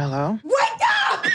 Hello? Wake up!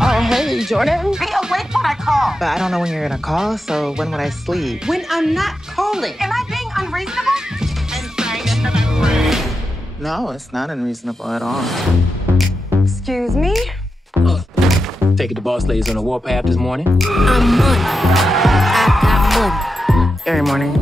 Oh, hey, Jordan. Be awake when I call. But I don't know when you're gonna call, so when would I sleep? When I'm not calling. Am I being unreasonable? No, it's not unreasonable at all. Excuse me? Taking the boss ladies on a warpath this morning. I'm money. I got money. Every morning.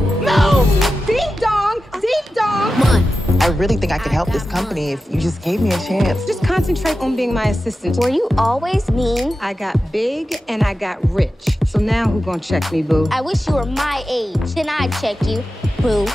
Really think I could help this company if you just gave me a chance. Just concentrate on being my assistant. Were you always mean? I got big and I got rich. So now who gonna check me, boo? I wish you were my age. Then I'd check you, boo.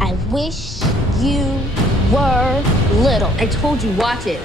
I wish you were little. I told you, watch it.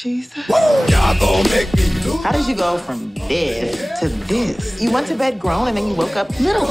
Jesus. Y'all gon' make me lose. How did you go from this to this? You went to bed grown and then you woke up little.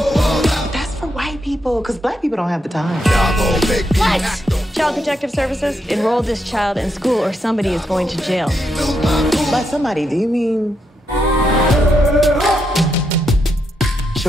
That's for white people, because black people don't have the time. Y'all gon' make me act Child Protective Services, enroll this child in school or somebody is going to jail. By somebody, do you mean?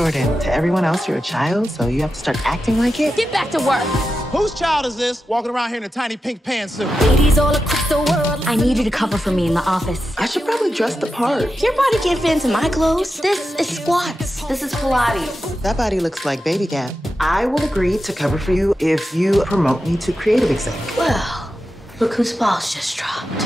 Jordan, to everyone else, you're a child, so you have to start acting like it. Get back to work. Whose child is this walking around here in a tiny pink pantsuit? Ladies all across the world. I need you to cover for me in the office. I should probably dress the part. Your body can't fit into my clothes. This is squats. This is Pilates. That body looks like Baby Gap. I will agree to cover for you if you promote me to creative exec. Well, look whose balls just dropped.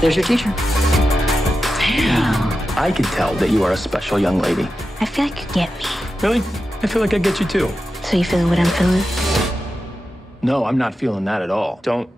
There's your teacher. I can tell that you are a special young lady. I feel like you get me. Really? I feel like I get you too. So you feeling what I'm feeling? No, I'm not feeling that at all. Don't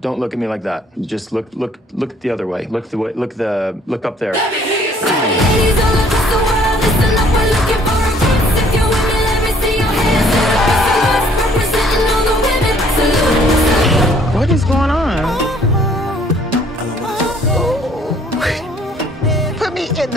don't look at me like that. Just look look look the other way. Look the way look the look up there.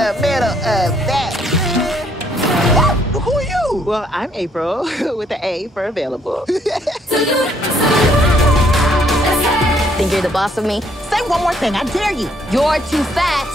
The middle of that. Who are you? Well, I'm April with the A for available. Think you're the boss of me? Say one more thing, I dare you. You're too fat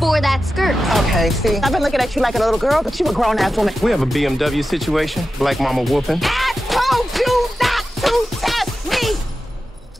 for that skirt. okay, see, I've been looking at you like a little girl, but you a grown ass woman. We have a BMW situation. Black mama whooping. I told you not to test me.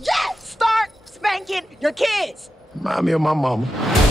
Yes, start spanking your kids. Remind me of my mama.